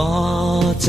ต่อ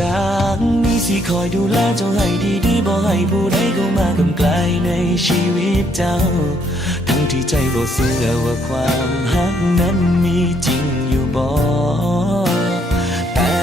จากนี้สิคอยดูแลเจ้าให้ดีๆบ่ให้ผู้ใดเข้ามากำไกลในชีวิตเจ้า ทั้งที่ใจบ่เชื่อว่าความหักนั้นมีจริงอยู่บ่แต่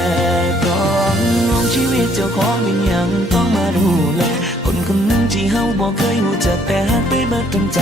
ก่อนมองชีวิตเจ้าของเป็นหยังต้องมาดูแลคนคนหนึ่งที่เฮาบ่เคยรู้จักแต่หักไปเบิดทั้งใจ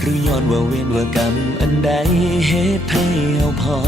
หรือย้อนว่าเวรว่ากรรมอันใดเหตุให้เฮาพอ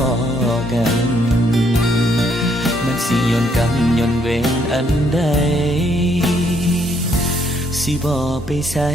สิย้อนกรรมย้อนเวรอันใด สิบอไปใส่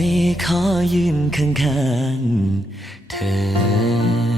ขอยืนข้างๆเธอ